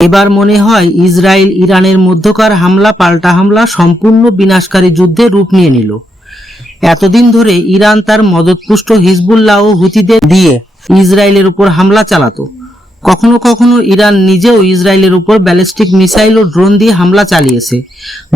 এবার মনে হয় ইসরায়েল ইরানের মধ্যকার হামলা, পাল্টা হামলা, সম্পূর্ণ বিনাশকারী যুদ্ধে রূপ নিয়ে নিল। এতদিন ধরে ইরান তার মদতপুষ্ট হিজবুল্লাহ ও হুতিদের দিয়ে ইসরায়েলের উপর হামলা চালাতো। কখনো কখনো ইরান নিজেও ইসরায়েলের উপর ব্যালিস্টিক মিসাইল ও ড্রোন দিয়ে হামলা চালিয়েছে।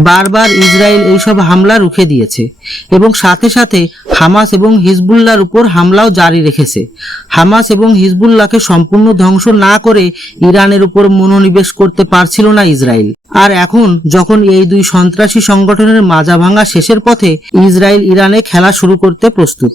বারবার ইসরায়েল এইসব হামলা রুখে দিয়েছে এবং সাথে সাথে হামাস এবং হিজবুল্লাহর উপর হামলাও জারি রেখেছে। হামাস এবং হিজবুল্লাহকে সম্পূর্ণ ধ্বংস না করে ইরানের উপর মনোনিবেশ করতে পারছিল না ইসরায়েল। আর এখন যখন এই দুই সন্ত্রাসী সংগঠনের মাজা ভাঙা শেষের পথে ইসরায়েল ইরানে খেলা শুরু করতে প্রস্তুত।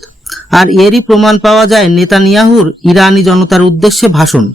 আর এরই প্রমাণ পাওয়া যায় নেতানিয়াহুর ইরানি জনতার উদ্দেশ্যে ভাষণ।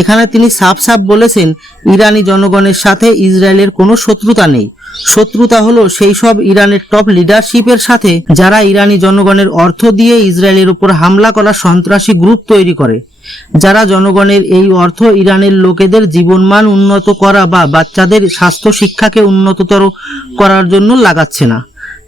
এখানে তিনি সাফ সাফ বলেছেন, ইরানি জনগণের সাথে ইসরায়েলের কোনো শত্রুতা নেই। শত্রুতা হলো সেই সব ইরানের টপ লিডারশিপের সাথে যারা ইরানি জনগণের অর্থ দিয়ে ইসরায়েলের উপর হামলা করা সন্ত্রাসী গ্রুপ তৈরি করে, যারা জনগণের এই অর্থ ইরানের লোকেদের জীবনমান উন্নত করা বা বাচ্চাদের স্বাস্থ্য শিক্ষাকে উন্নততর করার জন্য লাগাচ্ছে না।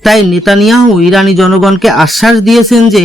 তাই নেতানিয়াহু ইরানি জনগণকে আশ্বাস দিয়েছেন যে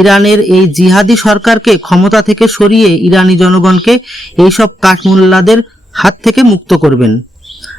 ইরানের এই জিহাদি সরকারকে ক্ষমতা থেকে সরিয়ে ইরানি জনগণকে এইসব কাঠমুল্লাদের হাত থেকে মুক্ত করবেন।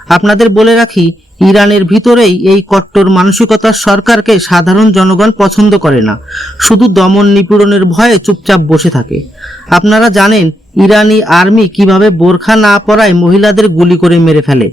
আপনাদের বলে রাখি, ইরানের ভিতরেই এই কট্টর মানসিকতার সরকারকে সাধারণ জনগণ পছন্দ করে না। শুধু দমন নিপীড়নের ভয়ে চুপচাপ বসে থাকে। আপনারা জানেন, ইরানি আর্মি কীভাবে বোরখা না পরায় মহিলাদের গুলি করে মেরে ফেলে।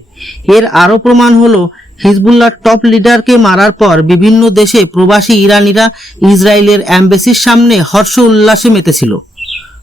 এর আরও প্রমাণ হলো হিজবুল্লাহর টপ লিডারকে মারার পর বিভিন্ন দেশে প্রবাসী ইরানিরা ইসরায়েলের অ্যাম্বাসির সামনে হর্ষ উল্লাসে মেতেছিল।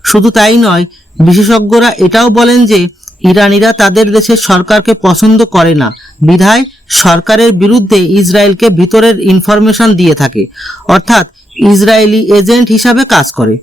শুধু তাই নয়, বিশেষজ্ঞরা এটাও বলেন যে ইরানিরা তাদের দেশের সরকারকে পছন্দ করে না। বিধায় সরকারের বিরুদ্ধে ইসরায়েলকে ভিতরের ইনফরমেশন দিয়ে থাকে। অর্থাৎ ইসরায়েলি এজেন্ট হিসাবে কাজ করে।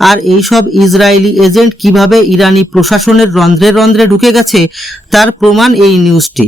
আর এইসব ইসরায়েলি এজেন্ট কীভাবে ইরানি প্রশাসনের রন্ধ্রে রন্ধ্রে ঢুকে গেছে, তার প্রমাণ এই নিউজটি।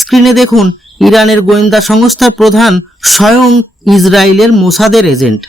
স্ক্রিনে দেখুন, ইরানের গোয়েন্দা সংস্থার প্রধান স্বয়ং ইসরায়েলের মোসাদের এজেন্ট।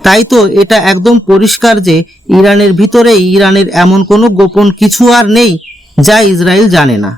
তাই তো এটা একদম পরিষ্কার যে ইরানের ভিতরে ইরানের এমন কোনো গোপন কিছু আর নেই যা ইসরায়েল জানে না।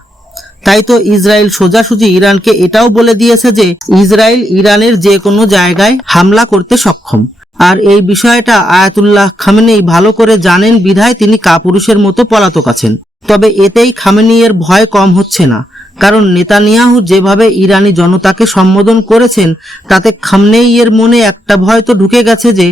তাই তো ইসরায়েল সোজাসুজি ইরানকে এটাও বলে দিয়েছে যে ইসরায়েল ইরানের যে কোনো জায়গায় হামলা করতে সক্ষম। আর এই বিষয়টা আয়াতুল্লাহ খামেনেই ভালো করে জানেন, বিধায় তিনি কাপুরুষের মতো পলাতক আছেন। তবে এতেই খামেনিয়ের ভয় কম হচ্ছে না, কারণ নেতানিয়াহু যেভাবে ইরানি জনতাকে সম্বোধন করেছেন, তাতে খামনেইয়ের মনে একটা ভয় তো ঢুকে গেছে যে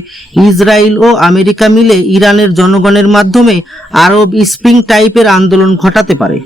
ইসরায়েল ও আমেরিকা মিলে ইরানের জনগণের মাধ্যমে আরব স্প্রিং টাইপের আন্দোলন ঘটাতে পারে।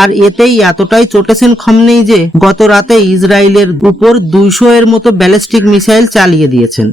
আর এতেই এতটাই চটেছেন খমনেই যে, গত রাতে ইসরায়েলের উপর দুইশো এর মতো ব্যালিস্টিক মিসাইল চালিয়ে দিয়েছেন।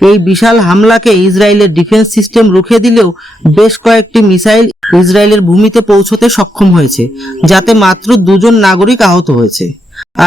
এই বিশাল হামলাকে ইসরায়েলের ডিফেন্স সিস্টেম রুখে দিলেও বেশ কয়েকটি মিসাইল ইসরায়েলের ভূমিতে পৌঁছতে সক্ষম হয়েছে, যাতে মাত্র দুজন নাগরিক আহত হয়েছে।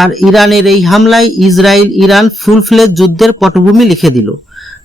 আর ইরানের এই হামলায় ইসরায়েল ইরান ফুল ফ্লেজ যুদ্ধের পটভূমি লিখে দিল।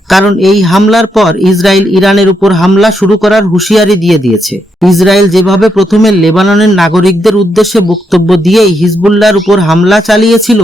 কারণ এই হামলার পর ইসরায়েল ইরানের উপর হামলা শুরু করার হুঁশিয়ারি দিয়ে দিয়েছে। ইসরায়েল যেভাবে প্রথমে লেবাননের নাগরিকদের উদ্দেশ্যে বক্তব্য দিয়েই হিজবুল্লাহর উপর হামলা চালিয়েছিল,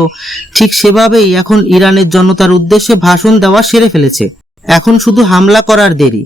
ঠিক সেভাবেই এখন ইরানের জনতার উদ্দেশ্যে ভাষণ দেওয়া সেরে ফেলেছে। এখন শুধু হামলা করার দেরি।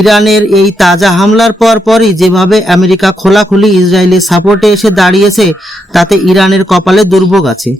ইরানের এই তাজা হামলার পর পরই যেভাবে আমেরিকা খোলাখুলি ইসরায়েলের সাপোর্টে এসে দাঁড়িয়েছে, তাতে ইরানের কপালে দুর্ভোগ আছে।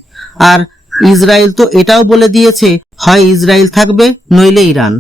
আর ইসরায়েল তো এটাও বলে দিয়েছে, হয় ইসরায়েল থাকবে, নইলে ইরান।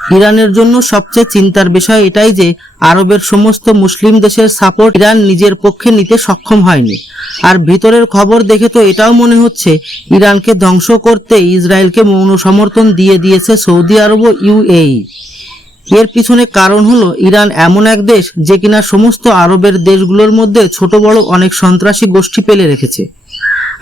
ইরানের জন্য সবচেয়ে চিন্তার বিষয় এটাই যে, আরবের সমস্ত মুসলিম দেশের সাপোর্ট ইরান নিজের পক্ষে নিতে সক্ষম হয়নি। আর ভিতরের খবর দেখে তো এটাও মনে হচ্ছে, ইরানকে ধ্বংস করতে ইসরায়েলকে মৌন সমর্থন দিয়ে দিয়েছে সৌদি আরব ও ইউএই এর পিছনে কারণ হলো, ইরান এমন এক দেশ যে কিনা সমস্ত আরবের দেশগুলোর মধ্যে ছোট বড় অনেক সন্ত্রাসী গোষ্ঠী পেলে রেখেছে।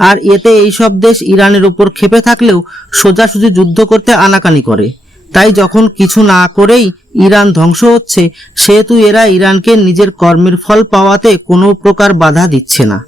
আর এতে এই সব দেশ ইরানের উপর ক্ষেপে থাকলেও সোজাসুজি যুদ্ধ করতে আনাকানি করে। তাই যখন কিছু না করেই ইরান ধ্বংস হচ্ছে, সেহেতু এরা ইরানকে নিজের কর্মের ফল পাওয়াতে কোনো প্রকার বাধা দিচ্ছে না।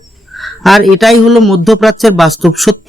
আর এটাই হলো মধ্যপ্রাচ্যের বাস্তব সত্য।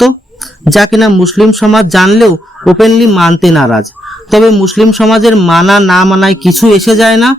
যা কিনা মুসলিম সমাজ জানলেও ওপেনলি মানতে নারাজ। তবে মুসলিম সমাজের মানা না মানায় কিছু এসে যায় না,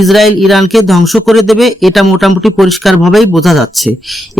ইসরায়েল ইরানকে ধ্বংস করে দেবে এটা মোটামুটি পরিষ্কারভাবেই বোঝা যাচ্ছে।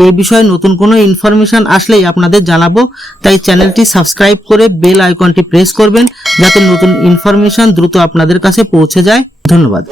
এই বিষয়ে নতুন কোনো ইনফরমেশন আসলেই আপনাদের জানাব, তাই চ্যানেলটি সাবস্ক্রাইব করে বেল আইকনটি প্রেস করবেন, যাতে নতুন ইনফরমেশন দ্রুত আপনাদের কাছে পৌঁছে যায়। ধন্যবাদ।